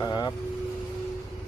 ครับ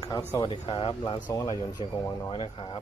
ครับ สวัสดีครับ ร้านทรงอะไรยนเชียงกงวังน้อยนะครับ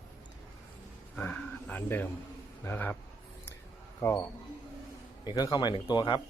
อ่า ร้านเดิมนะครับ ก็มีเครื่องเข้าใหม่หนึ่งตัวครับ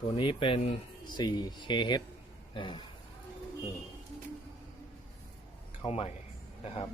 ตัวนี้เป็น 4KH อ่าเข้าใหม่นะครับ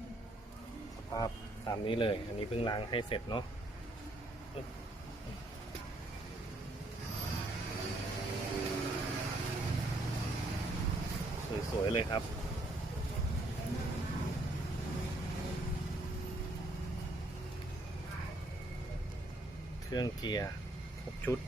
สภาพตามนี้เลย อันนี้เพิ่งล้างให้เสร็จเนาะ สวยๆเลยครับเครื่องเกียร์ครบชุด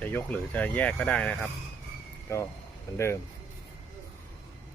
จะยกหรือจะแยกก็ได้นะครับ ก็เหมือนเดิม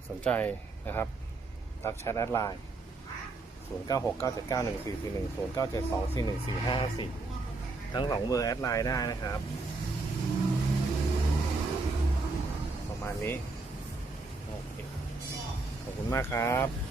สนใจนะครับทักแชทแอดไลน์0 9 6 9 7 9 1 4 4 1 0 9 7 2 4 1 4 5 4ทั้งสองเบอร์แอดไลน์ได้นะครับ ประมาณนี้ มากครับ